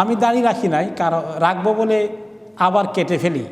আমি দাড়ি রাখি নাই, কারণ রাখব বলে আবার কেটে ফেলি।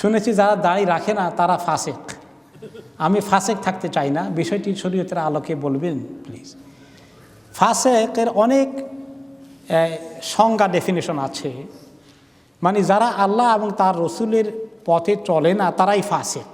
শুনেছি যারা দাড়ি রাখে না, তারা ফাসেক। আমি ফাসেক থাকতে চাই না, বিষয়টি শরীয়তের আলোকে বলবেন প্লিজ ফাসেকের অনেক সংজ্ঞা ডেফিনেশন আছে। মানে যারা আল্লাহ এবং তার রসুলের পথে চলে না, তারাই ফাসেক।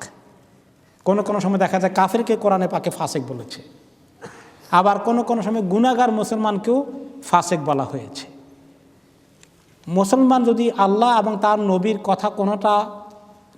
কোনো কোনো সময় দেখা যায় কাফেরকে কোরআনে পাকে ফাসেক বলেছে। আবার কোনো কোনো সময় গুণাগার মুসলমানকেও ফাসেক বলা হয়েছে। মুসলমান যদি আল্লাহ এবং তার নবীর কথা কোনোটা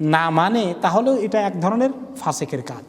না মানে তাহলেও এটা এক ধরনের ফাঁসেকের কাজ।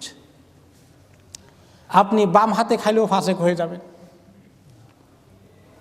আপনি বাম হাতে খাইলেও ফাঁসেক হয়ে যাবেন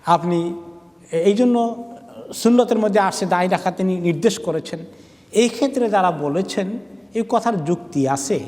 আপনি এই জন্য সুন্নতের মধ্যে আসে দায় রাখা তিনি নির্দেশ করেছেন। এই ক্ষেত্রে যারা বলেছেন, এই কথার যুক্তি আছে,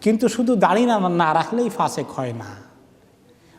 কিন্তু শুধু দাড়ি না না রাখলেই ফাঁসেক হয় না।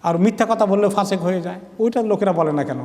আর মিথ্যা কথা বললেও ফাঁসেক হয়ে যায়। ওইটা লোকেরা বলে না কেন?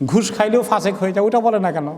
ঘুষ খাইলেও ফাসেক হয়ে যায়, ওটা বলে না কেন?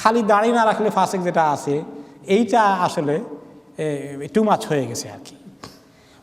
খালি দাড়ি না রাখলে ফাঁসেক যেটা আছে, এইটা আসলে টু মাছ হয়ে গেছে আর কি।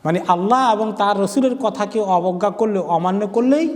মানে আল্লাহ এবং তার রসুলের কথাকে অবজ্ঞা করলে, অমান্য করলেই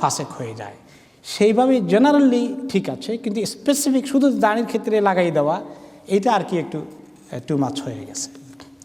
ফাঁসেক হয়ে যায়। সেইভাবে জেনারেলি ঠিক আছে, কিন্তু স্পেসিফিক শুধু দাঁড়ির ক্ষেত্রে লাগাই দেওয়া, এইটা আর কি একটু টু মাছ হয়ে গেছে।